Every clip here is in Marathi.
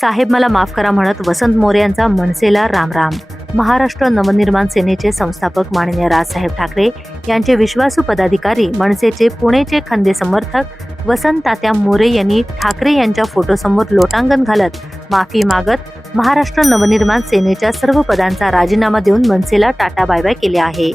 साहेब मला माफ करा म्हणत वसंत मोरे यांचा मनसेला रामराम. महाराष्ट्र नवनिर्माण सेनेचे संस्थापक माननीय राजसाहेब ठाकरे यांचे विश्वासू पदाधिकारी मनसेचे पुणेचे खंदे समर्थक वसंत तात्या मोरे यांनी ठाकरे यांच्या फोटोसमोर लोटांगण घालत माफी मागत महाराष्ट्र नवनिर्माण सेनेच्या सर्व पदांचा राजीनामा देऊन मनसेला टाटा बाय बाय केले आहे.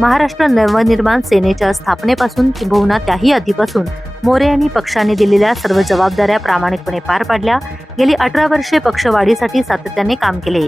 महाराष्ट्र नवनिर्माण सेनेच्या स्थापनेपासून किंबहुना त्याही आधीपासून मोरे यांनी पक्षाने दिलेल्या सर्व जबाबदाऱ्या प्रामाणिकपणे पार पाडल्या. गेली अठरा वर्षे पक्षवाढीसाठी सातत्याने काम केले.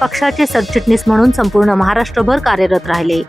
पक्षाचे सरचिटणीस म्हणून संपूर्ण महाराष्ट्रभर कार्यरत राहिले.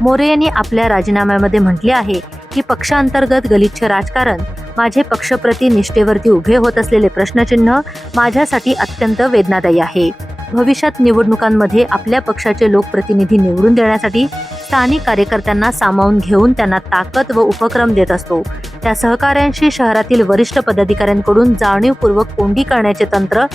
मोरे यांनी आपल्या राजीनाम्यामध्ये म्हटले आहे की पक्षांतर्गत गलिच्छ राजकारण माझे पक्षप्रती निष्ठेवरती उभे होत असलेले प्रश्नचिन्ह माझ्यासाठी अत्यंत वेदनादायी आहे. भविष्यात निवडणुकांमध्ये आपल्या पक्षाचे लोकप्रतिनिधी निवडून देण्यासाठी स्थानिक कार्यकर्त्यांना सामावून घेऊन त्यांना ताकद व उपक्रम देत असतो. त्या सहकाऱ्यांशी शहरातील वरिष्ठ पदाधिकाऱ्यांकडून जाणीवपूर्वक कोंडी करण्याचे तंत्र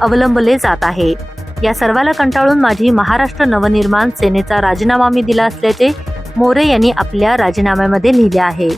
अवलंबले जात आहे. या सर्वाला कंटाळून माझी महाराष्ट्र नवनिर्माण सेनेचा राजीनामा मी दिला असल्याचे मोरे यांनी आपल्या राजीनाम्यामध्ये लिहिले आहे.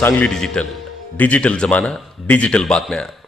सांगली डिजिटल. डिजिटल जमाना डिजिटल बातम्या.